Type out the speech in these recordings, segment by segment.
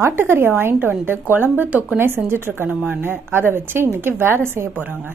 ஆட்டுக்கறியை வாங்கிட்டு வந்துட்டு குழம்பு தொக்குனே செஞ்சுட்ருக்கணுமான்னு அதை வச்சு இன்னைக்கு வேற செய்ய போகிறாங்க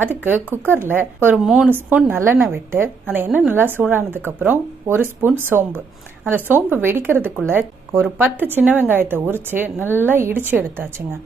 அதுக்கு குக்கரில் ஒரு மூணு ஸ்பூன் நல்லெண்ணெய் விட்டு அந்த எண்ணெய் நல்லா சூடானதுக்கப்புறம் ஒரு ஸ்பூன் சோம்பு. அந்த சோம்பு வெடிக்கிறதுக்குள்ளே ஒரு பத்து சின்ன வெங்காயத்தை உரித்து நல்லா இடித்து எடுத்தாச்சுங்க.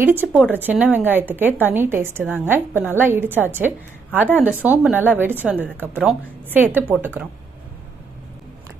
இடித்து போடுற சின்ன வெங்காயத்துக்கே தனி டேஸ்ட்டு தாங்க. இப்போ நல்லா இடித்தாச்சு அதை அந்த சோம்பு நல்லா வெடித்து வந்ததுக்கப்புறம் சேர்த்து போட்டுக்கிறோம்.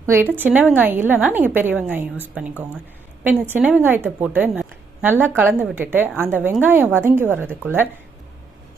உங்கள்கிட்ட சின்ன வெங்காயம் இல்லைன்னா நீங்கள் பெரிய வெங்காயம் யூஸ் பண்ணிக்கோங்க. இப்போ இந்த சின்ன வெங்காயத்தை போட்டு நல்லா கலந்து விட்டுட்டு அந்த வெங்காயம் வதங்கி வர்றதுக்குள்ள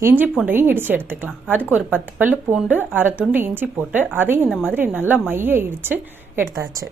இஞ்சி பூண்டையும் இடித்து எடுத்துக்கலாம். அதுக்கு ஒரு பத்து பல்லு பூண்டு அரை துண்டு இஞ்சி போட்டு அதையும் இந்த மாதிரி நல்லா மைய இடித்து எடுத்தாச்சு.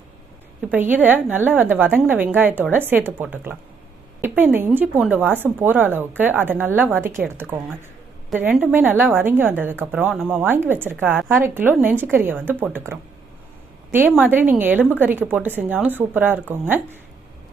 இப்போ இதை நல்லா அந்த வதங்கின வெங்காயத்தோட சேர்த்து போட்டுக்கலாம். இப்போ இந்த இஞ்சி பூண்டு வாசம் போகிற அளவுக்கு அதை நல்லா வதக்கி எடுத்துக்கோங்க. இது ரெண்டுமே நல்லா வதங்கி வந்ததுக்கப்புறம் நம்ம வாங்கி வச்சிருக்க அரை கிலோ நெஞ்சுக்கறியை வந்து போட்டுக்கிறோம். இதே மாதிரி நீங்கள் எலும்பு கறிக்கு போட்டு செஞ்சாலும் சூப்பராக இருக்குங்க.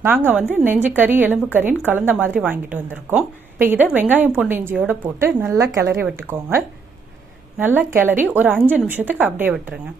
நாங்கள் வந்து நெஞ்சு கறி எலும்பு கறின்னு கலந்த மாதிரி வாங்கிட்டு வந்திருக்கோம். இப்போ இதை வெங்காயம் பூண்டு இஞ்சியோட போட்டு நல்லா கிளறி விட்டுக்கோங்க. நல்லா கிளறி ஒரு அஞ்சு நிமிஷத்துக்கு அப்படியே விட்டுருங்க.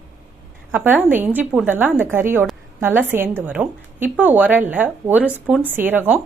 அப்போ தான் அந்த இஞ்சி பூண்டெல்லாம் அந்த கறியோட நல்லா சேர்ந்து வரும். இப்போ உரல்ல ஒரு ஸ்பூன் சீரகம்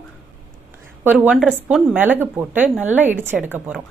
ஒரு ஒன்றரை ஸ்பூன் மிளகு போட்டு நல்லா இடித்து எடுக்க போகிறோம்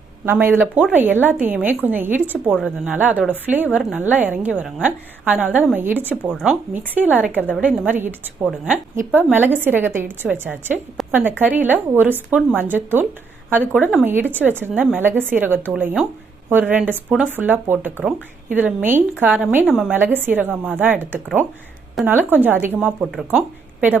நம்ம இதில் போடுற எல்லாத்தையுமே கொஞ்சம் இடித்து போடுறதுனால அதோடய ஃப்ளேவர் நல்லா இறங்கி வருங்க. அதனால தான் நம்ம இடித்து போடுறோம். மிக்சியில் அரைக்கிறத விட இந்த மாதிரி இடித்து போடுங்க. இப்போ மிளகு சீரகத்தை இடித்து வச்சாச்சு. இப்போ அந்த கறியில் ஒரு ஸ்பூன் மஞ்சத்தூள் அது கூட நம்ம இடித்து வச்சுருந்த மிளகு சீரகத்தூளையும் ஒரு ரெண்டு ஸ்பூனை ஃபுல்லாக போட்டுக்கிறோம். இதில் மெயின் காரமே நம்ம மிளகு சீரகமாக தான் எடுத்துக்கிறோம். அதனால கொஞ்சம் அதிகமாக போட்டிருக்கோம். இப்போ இதை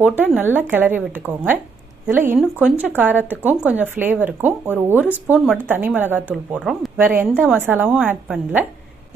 போட்டு நல்லா கிளறி விட்டுக்கோங்க. இதில் இன்னும் கொஞ்சம் காரத்துக்கும் கொஞ்சம் ஃப்ளேவருக்கும் ஒரு ஒரு ஸ்பூன் மட்டும் தனி மிளகாத்தூள் போடுறோம். வேறு எந்த மசாலாவும் ஆட் பண்ணல.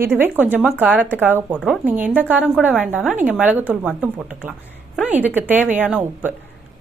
இதுவே கொஞ்சமாக காரத்துக்காக போடுறோம். நீங்கள் இந்த காரம் கூட வேண்டாம்னா நீங்கள் மிளகுத்தூள் மட்டும் போட்டுக்கலாம். அப்புறம் இதுக்கு தேவையான உப்பு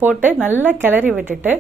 போட்டு நல்லா கிளறி விட்டுட்டு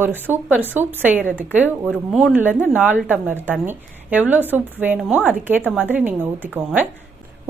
ஒரு சூப்பர் சூப் செய்கிறதுக்கு ஒரு மூணுலேருந்து நாலு டம்ளர் தண்ணி. எவ்வளோ சூப் வேணுமோ அதுக்கேற்ற மாதிரி நீங்கள் ஊற்றிக்கோங்க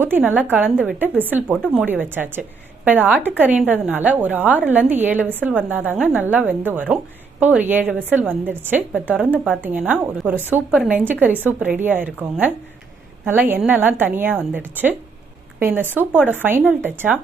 ஊற்றி நல்லா கலந்து விட்டு விசில் போட்டு மூடி வச்சாச்சு. இப்போ இது ஆட்டுக்கறின்றதுனால ஒரு ஆறுலேருந்து ஏழு விசில் வந்தாதாங்க நல்லா வெந்து வரும். இப்போ ஒரு ஏழு விசில் வந்துடுச்சு இப்போ திறந்து பார்த்தீங்கன்னா ஒரு ஒரு சூப்பர் நெஞ்சுக்கறி சூப் ரெடியாக இருக்குங்க நல்லா எண்ணெய்லாம் தனியாக வந்துடுச்சு. இப்போ இந்த சூப்போட ஃபைனல் டச்சாக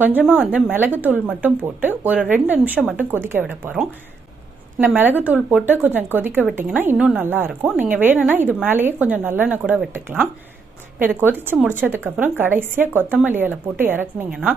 கொஞ்சமாக வந்து மிளகுத்தூள் மட்டும் போட்டு ஒரு ரெண்டு நிமிஷம் மட்டும் கொதிக்க விட போகிறோம் இந்த மிளகுத்தூள் போட்டு கொஞ்சம் கொதிக்க விட்டிங்கன்னா இன்னும் நல்லாயிருக்கும் நீங்கள் வேணும்னா இது மேலேயே கொஞ்சம் நல்லெண்ணெய் கூட விட்டுக்கலாம். இப்போ இது கொதித்து முடிச்சதுக்கப்புறம் கடைசியாக கொத்தமல்லி இலை போட்டு இறக்குனீங்கன்னா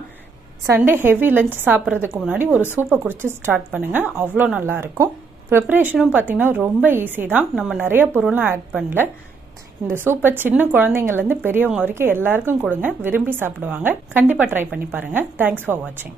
சண்டே ஹெவி லஞ்ச் சாப்பிட்றதுக்கு முன்னாடி ஒரு சூப்பை குடிச்சு ஸ்டார்ட் பண்ணுங்கள் அவ்வளோ நல்லாயிருக்கும் ப்ரிப்பரேஷனும் பார்த்தீங்கன்னா ரொம்ப ஈஸி தான். நம்ம நிறைய பொருளும் ஆட் பண்ணல. இந்த சூப்பை சின்ன குழந்தைங்கள்லேருந்து பெரியவங்க வரைக்கும் எல்லாருக்கும் கொடுங்க. விரும்பி சாப்பிடுவாங்க. கண்டிப்பாக ட்ரை பண்ணி பாருங்கள் தேங்க்ஸ் ஃபார் வாட்சிங்